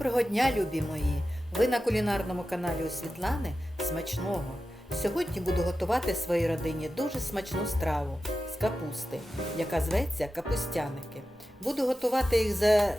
Доброго дня, любі мої! Ви на кулінарному каналі у Світлани смачного. Сьогодні буду готувати своїй родині дуже смачну страву з капусти, яка зветься капустяники. Буду готувати їх за,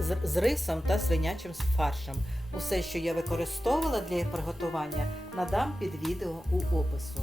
з, з рисом та свинячим фаршем. Усе, що я використовувала для їх приготування, надам під відео у опису.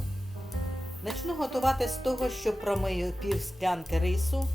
Почну готувати з того, що промию пів склянки рису.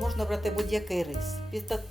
Можна брати будь-який рис.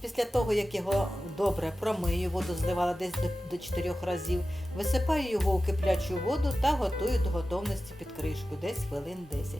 Після, того, як його добре промию, воду зливала десь до 4 разів, висипаю його у киплячу воду та готую до готовності під кришку, десь хвилин 10.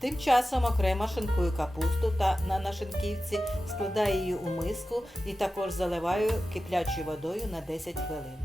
Тим часом окремо шинкую капусту та на нашинківці, складаю її у миску і також заливаю киплячою водою на 10 хвилин.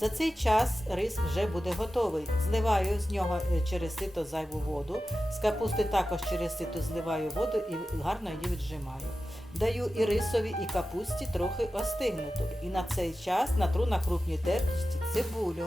За цей час рис вже буде готовий. Зливаю з нього е, через сито зайву воду. З капусти також через сито зливаю воду і гарно її віджимаю. Даю і рисові, і капусті трохи остигнути. І на цей час натру на крупній тертості цибулю,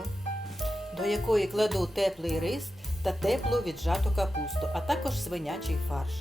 до якої кладу теплий рис та теплу віджату капусту, а також свинячий фарш.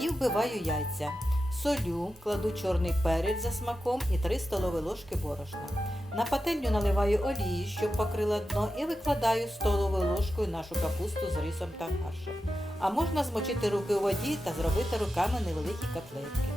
І вбиваю яйця. Солю, кладу чорний перець за смаком і 3 столові ложки борошна. На пательню наливаю олії, щоб покрила дно, і викладаю столовою ложкою нашу капусту з рисом та фаршем. А можна змочити руки у воді та зробити руками невеликі котлетки.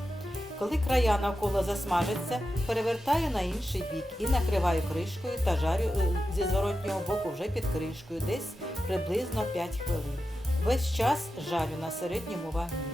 Коли края навколо засмажаться, перевертаю на інший бік і накриваю кришкою та жарю е, зі зворотнього боку вже під кришкою, десь приблизно 5 хвилин. Весь час жарю на середньому вогні.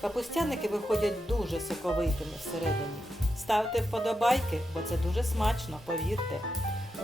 Капустяники виходять дуже соковитими всередині. Ставте вподобайки, бо це дуже смачно, повірте.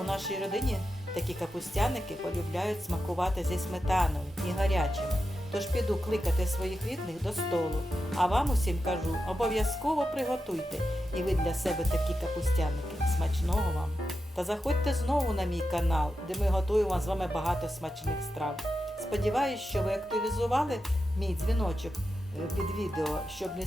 У нашій родині такі капустяники полюбляють смакувати зі сметаною і гарячими. Тож піду кликати своїх рідних до столу. А вам усім кажу, обов'язково приготуйте і ви для себе такі капустяники. Смачного вам! Та заходьте знову на мій канал, де ми готуємо з вами багато смачних страв. Сподіваюсь, що ви активізували мій дзвіночок е, під відео, щоб не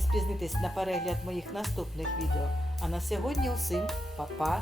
спізнитись на перегляд моїх наступних відео. А на сьогодні усім па-па!